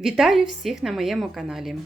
Вітаю всіх на моєму каналі.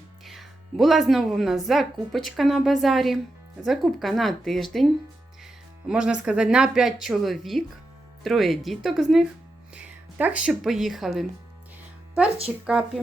Була знову в нас закупочка на базарі. Закупка на тиждень. Можна сказати, на 5 чоловік, троє діток з них. Так що поїхали. Перчик капі.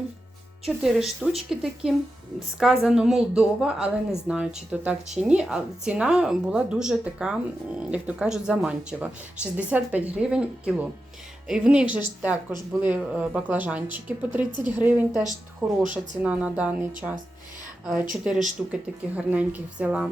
4 штучки такі. Сказано Молдова, але не знаю, чи то так чи ні. Але ціна була дуже така, як то кажуть, заманчива. 65 гривень кіло. І в них же ж також були е, баклажанчики по 30 гривень, теж хороша ціна на даний час. Е, Чотири штуки таких гарненьких взяла.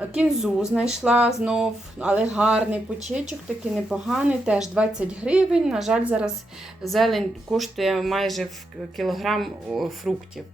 Е, Кінзу знайшла знов, але гарний почечок, такий непоганий, теж 20 гривень. На жаль, зараз зелень коштує майже в кілограм фруктів.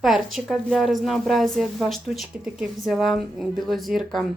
Перчика для разнообразія, два штучки таких взяла білозірка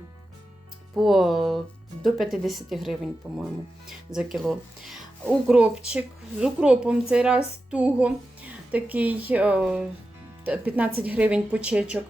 по до 50 гривень, по-моєму, за кіло. Укропчик з укропом цей раз туго, такий е, 15 гривень почечок.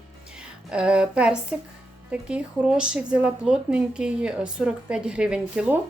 Е, Персик такий хороший, взяла плотненький, е, 45 гривень кіло.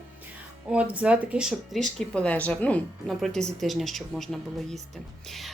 От, взяла такий, щоб трішки полежав. Ну, на протязі тижня, щоб можна було їсти.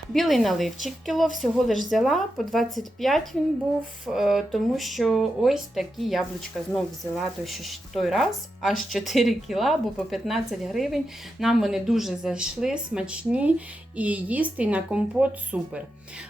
Білий наливчик кіло, всього лиш взяла, по 25 він був, е, тому що ось такі яблучка знов взяла той, той раз, аж 4 кіла, бо по 15 гривень. Нам вони дуже зайшли, смачні і їсти і на компот супер.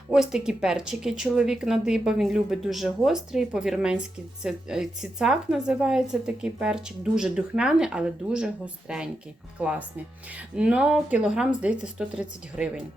Ось такі перчики чоловік надибав, він любить дуже гострий, по-вірменськи е, ціцак називається такий перчик, дуже духмяний, але дуже гостренький, класний. Но кілограм, здається, 130 гривень.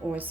Ось.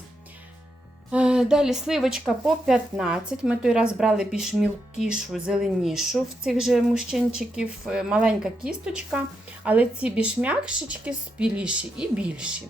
Е, Далі сливочка по 15. Ми той раз брали більш мілкішу, зеленішу в цих же мужчинчиків. Е, Маленька кісточка, але ці більш м'якшечки, спіліші і більші.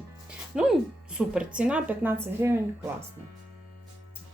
Ну, супер, ціна 15 гривень, класно.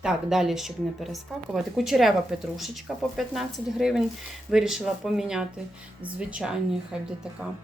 Так, далі, щоб не перескакувати. Кучерева петрушечка по 15 гривень. Вирішила поміняти звичайні, хай буде така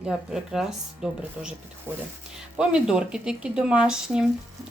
для прикрас добре теж підходить. Помідорки такі домашні,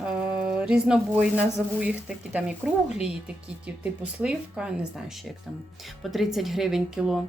е, різнобої, назову їх такі, там і круглі, і такі типу сливка, не знаю ще як там, по 30 гривень кіло.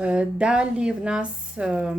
Е, Далі в нас е,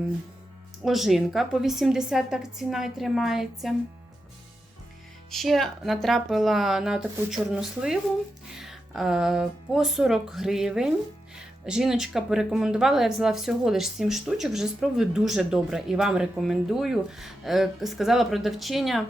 ожинка по 80 так ціна і тримається. Ще натрапила на таку чорну сливу е, по 40 гривень. Жіночка порекомендувала, я взяла всього лише 7 штучок, вже спробую дуже добре і вам рекомендую. Е, Сказала продавчиня,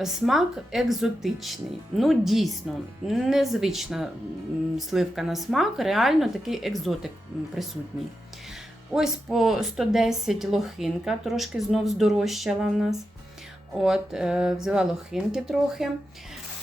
е, смак екзотичний. Ну, дійсно, незвична сливка на смак, реально такий екзотик присутній. Ось по 110 лохинка, трошки знов здорожчала в нас. От, е, взяла лохинки трохи.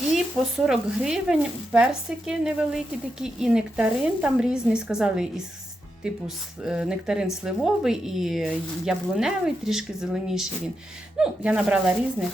І по 40 гривень персики невеликі такі, і нектарин там різний, сказали, із типу е, нектарин сливовий і яблуневий, трішки зеленіший він. Ну, я набрала різних,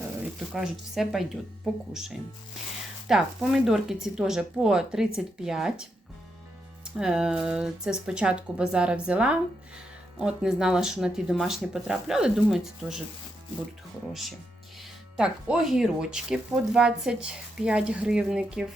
е, як то кажуть, все пойде, покушаємо. Так, помідорки ці теж по 35. Е, Це спочатку базара взяла. От не знала, що на ті домашні потраплю, але думаю, ці теж будуть хороші. Так, огірочки по 25 гривників.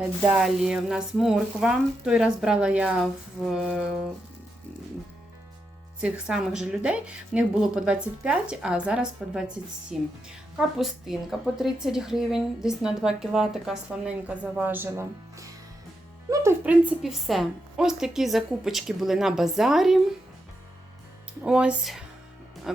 Е, Далі у нас морква. Той раз брала я в е, цих самих же людей. В них було по 25, а зараз по 27. Капустинка по 30 гривень, десь на 2 кіла така славненька заважила. Ну, то, в принципі, все. Ось такі закупочки були на базарі. Ось.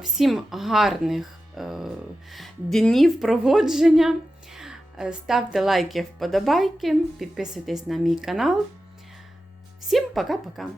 Всім гарних е, днів проводження. Е, Ставте лайки, вподобайки, підписуйтесь на мій канал. Всім пока-пока!